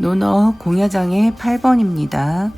논어 공야장의 8번입니다.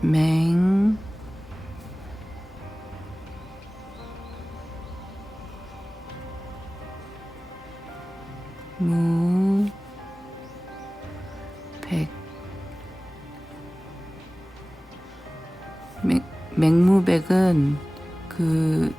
맹, 무, 백, 맹, 맹무백은 그,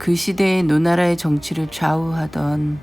그 시대의 노나라의 정치를 좌우하던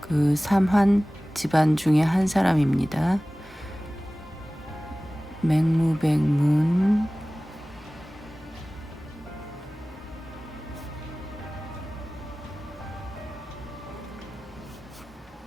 그 삼환 집안 중에 한 사람입니다. 맹무백문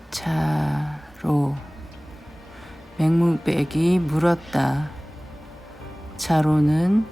자로 맹무백이 물었다. 자로는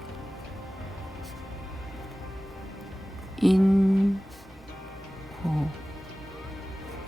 인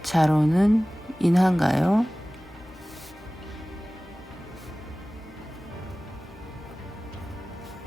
자로는 인한가요?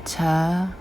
자벌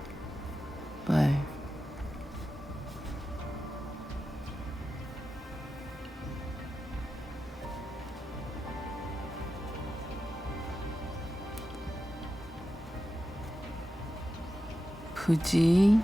부지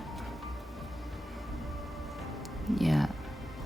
야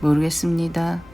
모르겠습니다.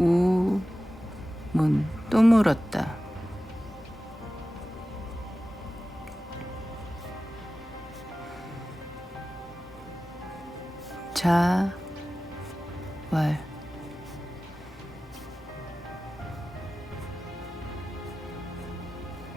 우문 또 물었다. 자왈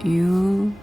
유야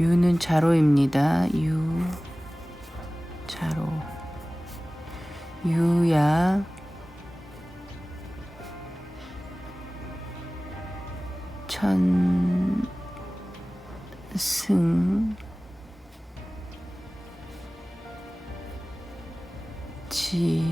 유는 자로입니다. 유 자로 유야. 천승. 지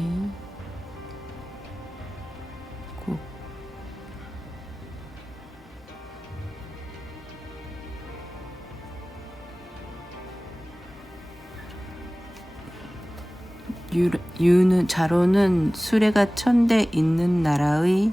유, 유는 자로는 수레가 천대 있는 나라의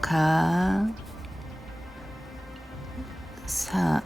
가 사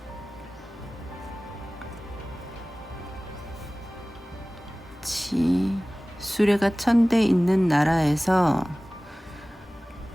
지 수레가 천대 있는 나라에서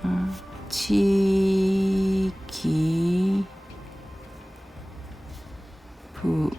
음, 지기 부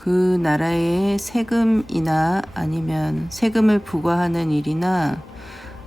그 나라의 세금이나 아니면 세금을 부과하는 일이나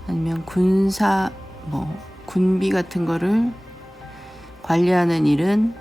아니면 군사 뭐 군비 같은 거를 관리하는 일은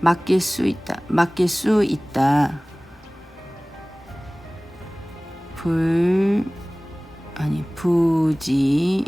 맡길 수 있다. 맡길 수 있다. 불 아니 부지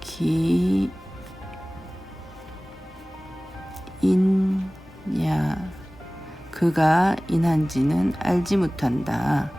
기 인야 그가 인한지는 알지 못한다.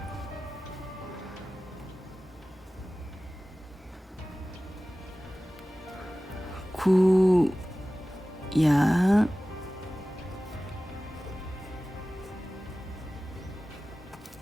구야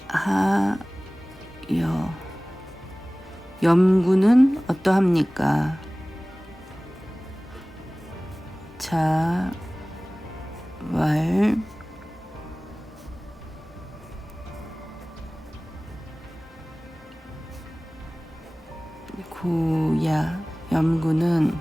하여 염구는 어떠합니까? 자 왈 구야 염구는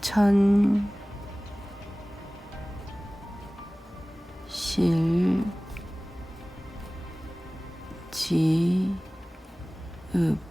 천 실, 지, 읍.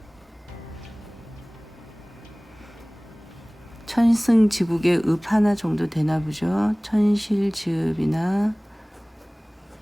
천승지국의 읍 하나 정도 되나 보죠. 천실지읍이나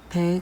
백,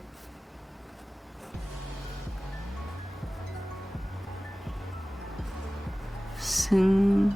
승,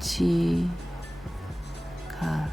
지, 가.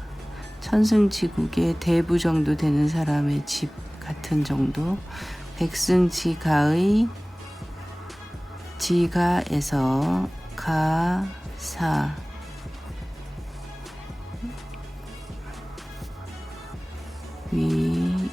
천승지국의 대부 정도 되는 사람의 집 같은 정도. 백승지가의 지가에서 가 사. 위.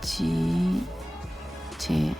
지, 제,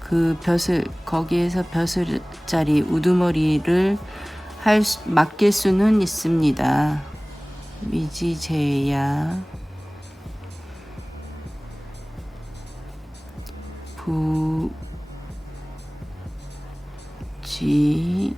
그 벼슬, 거기에서 벼슬자리, 우두머리를 할, 수- 맡길 수는 있습니다. 미지제야, 부, 지,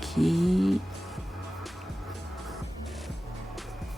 기,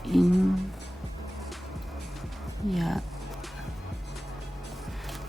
인, 야.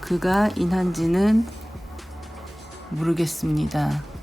그가 인한지는 모르겠습니다.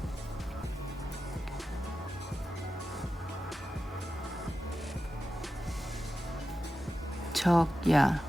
적야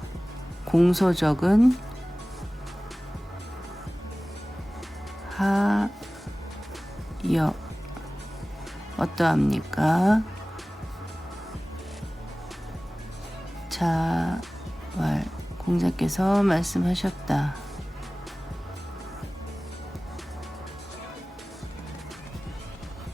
공소적은 하여 어떠합니까? 자왈 공자께서 말씀하셨다.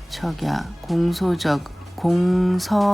적야 공소적 공서적은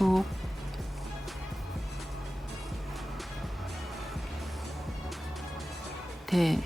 속 대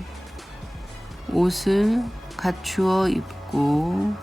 옷을 갖추어 입고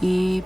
입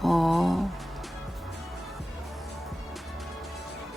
어,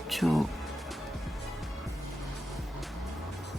조,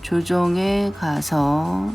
조정에 가서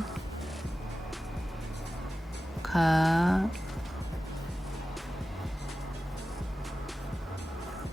가,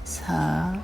사,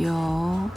여,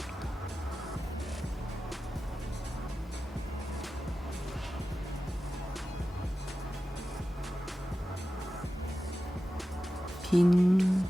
빈,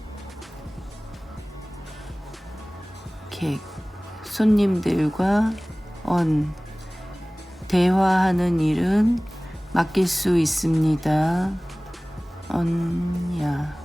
객, 손님들과 언, 대화하는 일은 맡길 수 있습니다. 언야.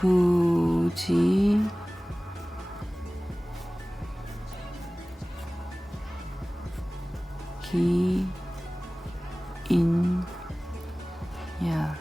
부지, 기, 인, 야.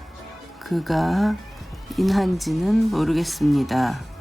그가 인한지는 모르겠습니다.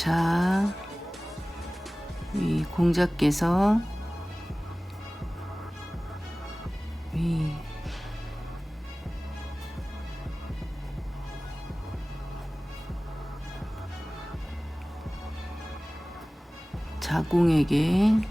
자, 이 공자께서 위 자공에게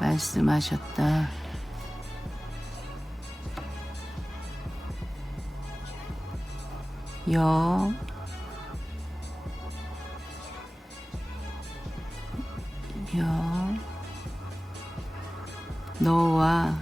말씀하셨다. 여 여 너와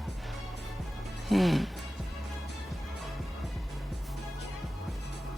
해.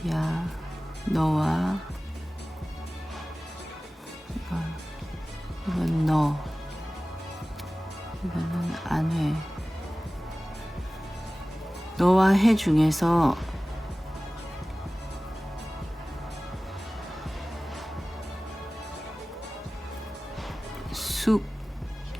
야, 너와 이거, 이건 너. 이거는 안해. 너와 해 중에서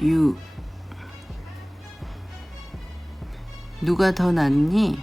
유 누가 더 낫니?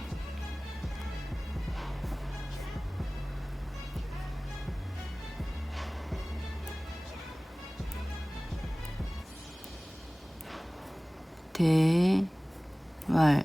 대말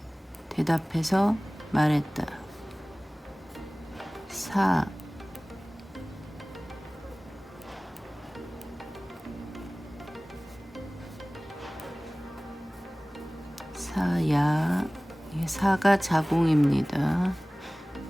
대답해서 말했다. 사 사야. 사가 자공입니다.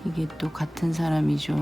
이게 또 같은 사람이죠.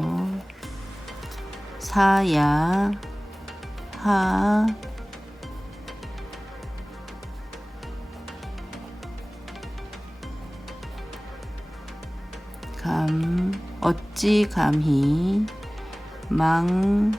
사야. 하. 감. 어찌 감히. 망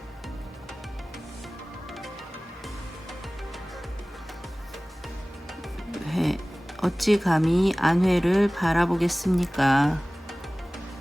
어찌 감히 안회를 바라보겠습니까?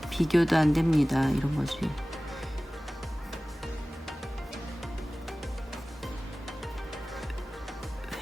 비교도 안 됩니다. 이런 거지.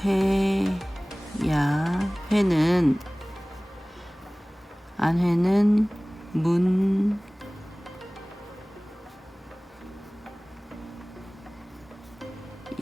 회야 회는 안회는 문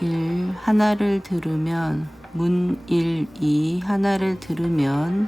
일 하나를 들으면 문일이 하나를 들으면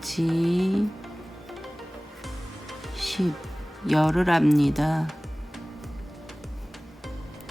지십 열을 합니다.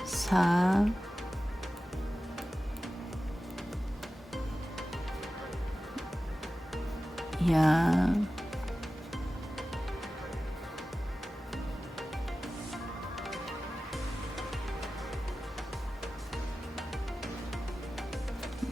사 야,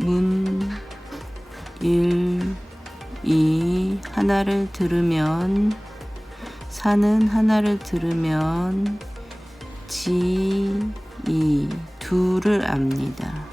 문, 일, 이 하나를 들으면 사는 하나를 들으면 지, 이 둘을 압니다.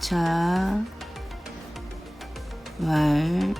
자, 왈,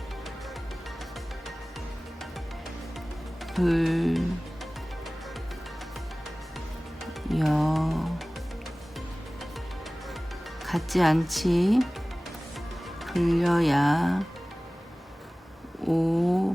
불, 여, 같지 않지? 불려야, 오,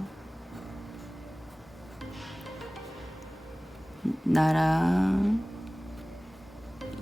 나랑,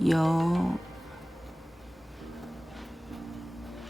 여,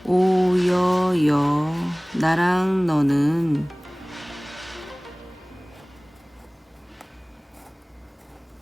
오여여 나랑 너는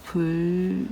불여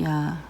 야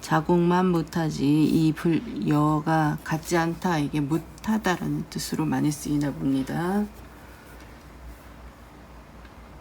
자국만 못하지 이 불 여가 같지 않다 이게 못하다라는 뜻으로 많이 쓰이나 봅니다.